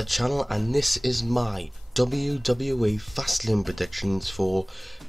the channel and this is my WWE Fastlane predictions for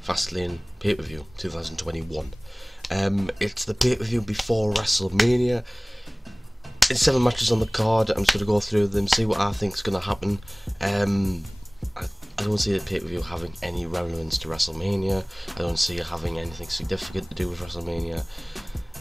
Fastlane pay-per-view 2021. Um, it's the pay-per-view before WrestleMania. It's seven matches on the card. I'm just going to go through them, see what I think is going to happen. Um, I, I don't see the pay-per-view having any relevance to WrestleMania. I don't see it having anything significant to do with WrestleMania.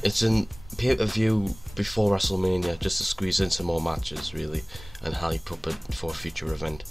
It's a pay-per-view before WrestleMania just to squeeze in some more matches, really, and hype up it for a future event.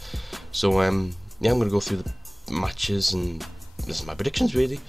So, um, yeah, I'm going to go through the matches and this is my predictions, really.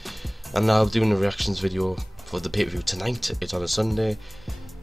And I'm doing a reactions video for the pay-per-view tonight. It's on a Sunday,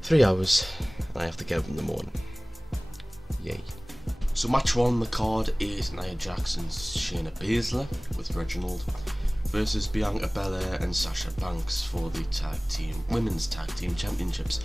three hours, and I have to get up in the morning. Yay. So match one on the card is Nia Jackson's Shayna Baszler with Reginald versus Bianca Belair and Sasha Banks for the tag team women's tag team championships.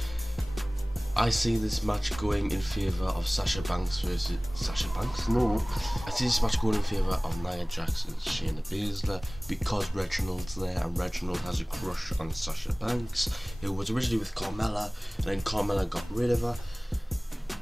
I see this match going in favour of Sasha Banks versus Sasha Banks. No, I see this match going in favour of Nia Jackson, Shayna Baszler because Reginald's there and Reginald has a crush on Sasha Banks, who was originally with Carmella and then Carmella got rid of her,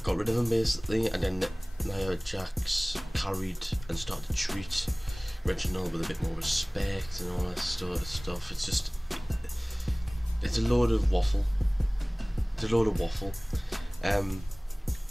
got rid of him basically, and then Nia Jax carried and started to treat Reginald with a bit more respect and all that sort of stuff. It's just, it's a load of waffle. It's a load of waffle. Um,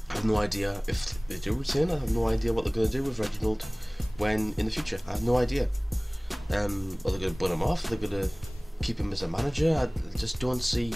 I have no idea if they do return. I have no idea what they're going to do with Reginald when in the future. I have no idea. Um, are they going to put him off? Are They're going to keep him as a manager. I just don't see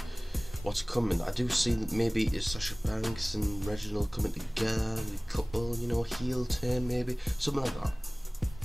what's coming. I do see that maybe it's Sasha Banks and Reginald coming together, a couple, you know, heel turn maybe, something like that.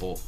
But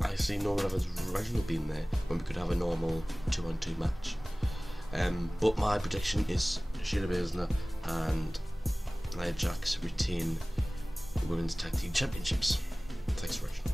I see no relevance Reginald being there when we could have a normal two-on-two match. Um, but my prediction is Shayna Baszler and Nia Jax retain the Women's Tag Team Championships. Thanks, Reginald.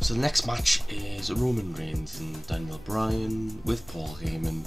So the next match is Roman Reigns and Daniel Bryan with Paul Heyman.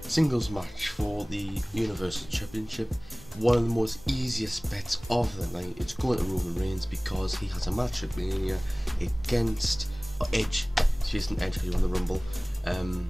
Singles match for the Universal Championship. One of the most easiest bets of the night. It's going to Roman Reigns because he has a match at Mania against Edge. He's facing Edge who won the Rumble. Um,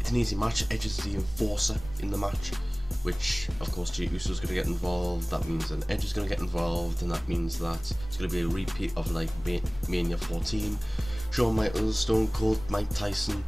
it's an easy match. Edge is the enforcer in the match, which of course Jey is going to get involved. That means that Edge is going to get involved, and that means that it's going to be a repeat of like Mania 14. Shawn Michaels, Stone Cold, Mike Tyson,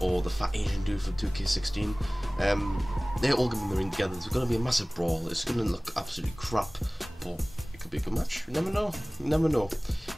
or the fat Asian dude from 2K16. Um, they're all going to be in the ring together. It's going to be a massive brawl. It's going to look absolutely crap, but it could be a good match. You never know. You never know.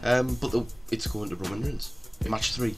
Um, but the, it's going to Roman Reigns. Match three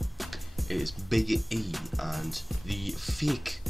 is Big E and the fake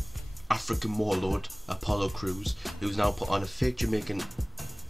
African warlord Apollo Crews, who's now put on a fake Jamaican,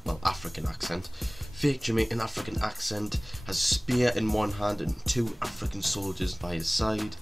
well, African accent. Fake Jamaican African accent, has a spear in one hand and two African soldiers by his side.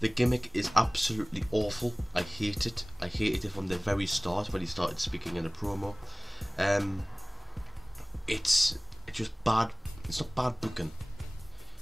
The gimmick is absolutely awful. I hate it. I hated it from the very start when he started speaking in a promo. Um, it's just bad. It's not bad booking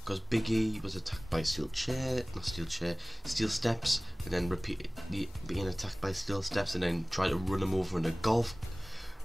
because Biggie was attacked by steel chair, not steel chair, steel steps, and then repeatedly being attacked by steel steps, and then tried to run him over in a golf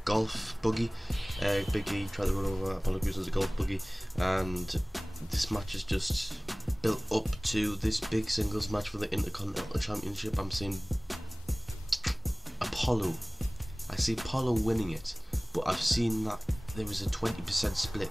golf buggy. Uh, Biggie tried to run over Apollo Crews as a golf buggy, and this match is just built up to this big singles match for the Intercontinental Championship. I'm seeing Apollo. I see Apollo winning it, but I've seen that there was a 20% split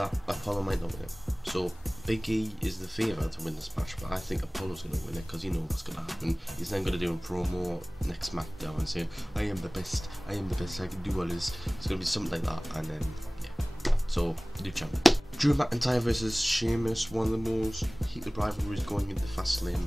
that Apollo might not win it. So Big E is the favourite to win this match, but I think Apollo's going to win it because you know what's going to happen. He's then going to do a promo next SmackDown and say, I am the best, I am the best, I can do all this. It's going to be something like that, and then, yeah. So, new champion. Drew McIntyre versus Sheamus, one of the most heated rivalries going into Fastlane.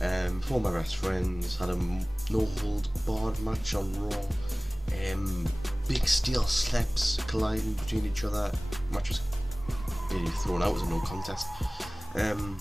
Um, my best friends had a no hold barred match on Raw. Um, big steel slaps colliding between each other. Match was really thrown out as a no contest. Um,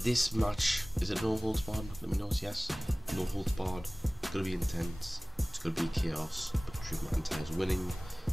this match is it no holds barred? Let me know. Yes, no holds barred. It's gonna be intense. It's gonna be chaos. But Drew McIntyre's winning.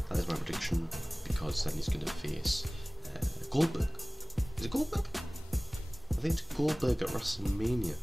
That is my prediction because then he's gonna face uh, Goldberg. Is it Goldberg? I think it's Goldberg at WrestleMania.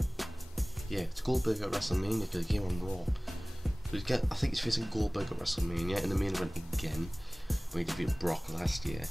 Yeah, it's Goldberg at WrestleMania because he came on Raw. So get, I think he's facing Goldberg at WrestleMania in the main event again. When he defeated Brock last year.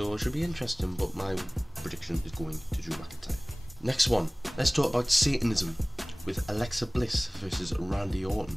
So it should be interesting, but my prediction is going to Drew McIntyre. Next one, let's talk about Satanism with Alexa Bliss versus Randy Orton.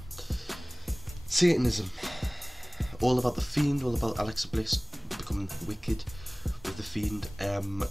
Satanism, all about the Fiend, all about Alexa Bliss becoming wicked with the Fiend. Um,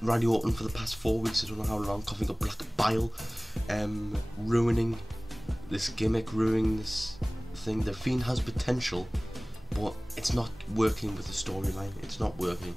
Randy Orton for the past four weeks, I don't know how long, coughing up black bile, um, ruining this gimmick, ruining this thing. The Fiend has potential, but it's not working with the storyline. It's not working.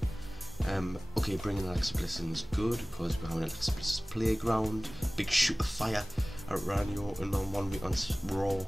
Um, okay, bringing Alexa Bliss in is good because we're having Alexa Bliss's playground, big shoot of fire at Randy Orton on one week on Raw.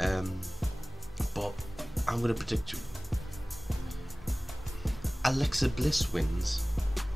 Um, but I'm gonna predict Alexa Bliss wins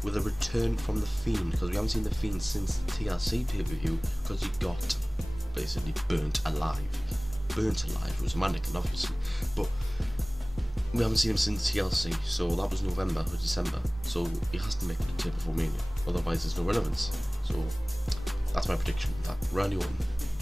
with a return from the Fiend because we haven't seen the Fiend since the TLC pay per view because he got basically burnt alive. Burnt alive was a mannequin, obviously, but we haven't seen him since TLC, so that was November or December. So he has to make it to before Mania, otherwise there's no relevance. So that's my prediction. That Randy Orton,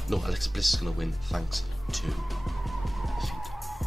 no, Alex Bliss is gonna win thanks to.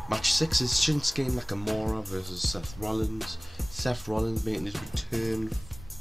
Match six is Shinsuke Nakamura versus Seth Rollins. Seth Rollins making his return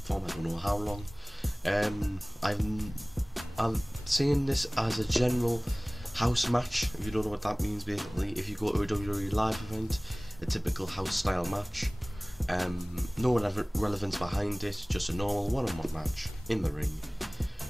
from I don't know how long. Um, I'm I'm seeing this as a general house match. If you don't know what that means, basically, if you go to a WWE live event, a typical house style match. Um, no relevance behind it, just a normal one-on-one match in the ring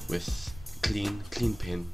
with clean, clean pin.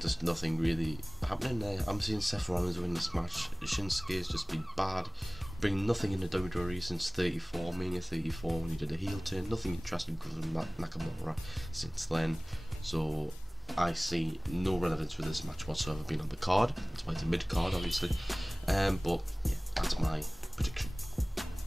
Just nothing really happening there. I'm seeing Seth Rollins win this match. Shinsuke has just been bad, bringing nothing into WWE since 34, Mania 34 when he did a heel turn. Nothing interesting because of Nakamura since then. So I see no relevance with this match whatsoever being on the card. It's why it's a mid card, obviously. Um, but yeah, that's my prediction.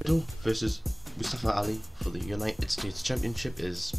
Riddle versus Mustafa Ali for the United States Championship is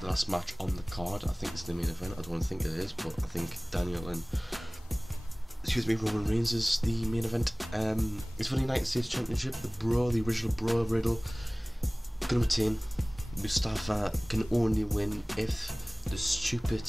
the last match on the card. I think it's the main event. I don't think it is, but I think Daniel and excuse me, Roman Reigns is the main event. Um, it's for the United States Championship. The Bro, the original Bro Riddle, gonna retain. Mustafa can only win if the stupid,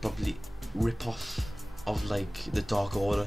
probably rip off of like the Dark Order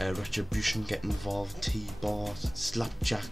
uh, Retribution get involved, T-Bar, Slapjack,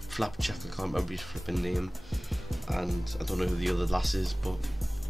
Flapjack, I can't remember his flipping name, and I don't know who the other lass is, but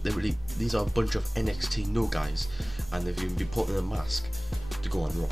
they really these are a bunch of NXT no guys, and they've even been put in a mask to go on Raw.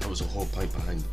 That was a whole point behind them.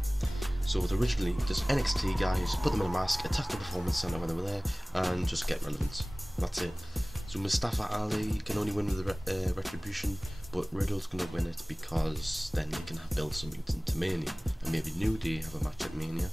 So it originally just NXT guys, put them in a mask, attack the performance center when they were there, and just get relevance. That's it. So Mustafa Ali can only win with the uh, Retribution, but Riddle's to win it because then they can build something into Mania. And maybe New Day have a match at Mania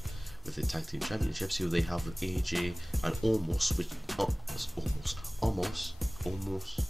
with the Tag Team Championships, who they have AJ and Omos, which. Oh, almost. Almost. Almost.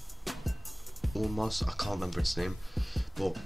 Almost. I can't remember its name. But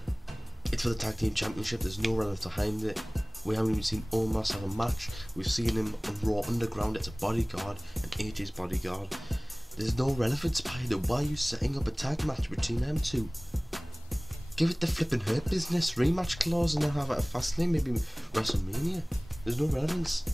it's for the Tag Team Championship, there's no relevance behind it. We haven't even seen Omos have a match. We've seen him on Raw Underground as a bodyguard and AJ's bodyguard. There's no relevance it. Why are you setting up a tag match between them two? Give it the flipping hurt business rematch clause and then have it a Fastlane, maybe WrestleMania. There's no relevance.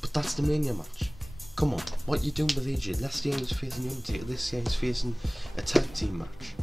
But that's the Mania match. Come on, what you doing with AJ? Last year he was facing Undertaker, this year he's facing a tag team match.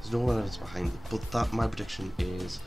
There's no relevance behind it. But that my prediction is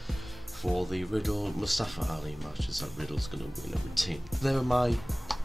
for the Riddle Mustafa Ali match is that Riddle's gonna win a retain. There are my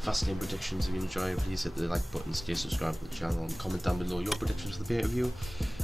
Fastlane predictions. If you enjoy, please hit the like button, stay subscribed to the channel, and comment down below your predictions for the pay per view.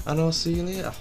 And I'll see you later.